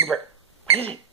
Bluebird, what is it? It!